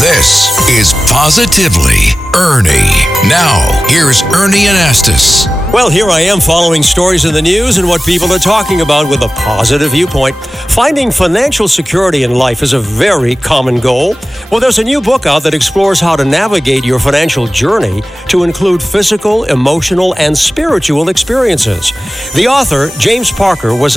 This is Positively Ernie. Now, here's Ernie Anastos. Well, here I am following stories in the news and what people are talking about with a positive viewpoint. Finding financial security in life is a very common goal. Well, there's a new book out that explores how to navigate your financial journey to include physical, emotional, and spiritual experiences. The author, James Parker, was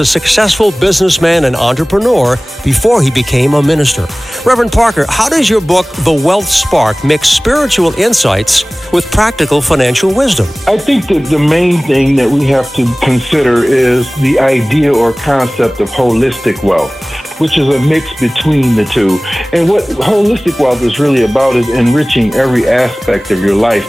a successful businessman and entrepreneur before he became a minister. Reverend Parker, how does your book, The Wealth Spark, mix spiritual insights with practical financial wisdom? I think that the main thing that we have to consider is the idea or concept of holistic wealth, which is a mix between the two. And what holistic wealth is really about is enriching every aspect of your life,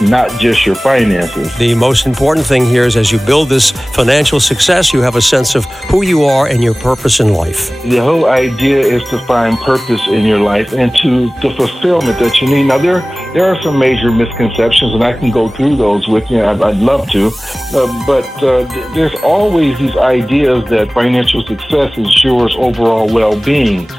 not just your finances. The most important thing here is as you build this financial success, you have a sense of who you are and your purpose in life. The whole idea is to find purpose in your life and to the fulfillment that you need. Now, there, there are some major misconceptions, and I can go through those with you. I'd, I'd love to. Uh, but uh, there's always these ideas that financial success ensures overall well being.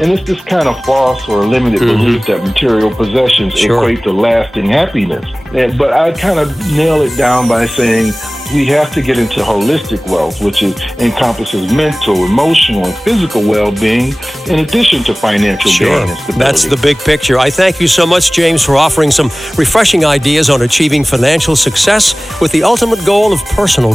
And it's this kind of false or limited Mm-hmm. belief that material possessions Sure. equate to lasting happiness. And- but I kind of nail it down by saying we have to get into holistic wealth, which is, encompasses mental, emotional, and physical well being, in addition to financial stability. That's the big picture. I thank you so much, James, for offering some refreshing ideas on achieving financial success with the ultimate goal of personal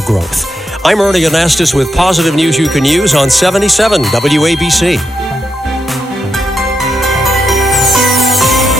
growth. I'm Ernie Anastos with positive news you can use on 77 WABC.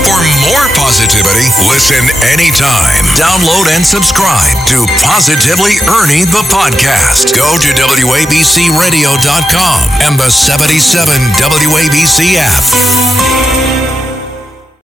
For more positivity, listen anytime. Download and subscribe to Positively Ernie the podcast. Go to WABCRadio.com and the 77 WABC app.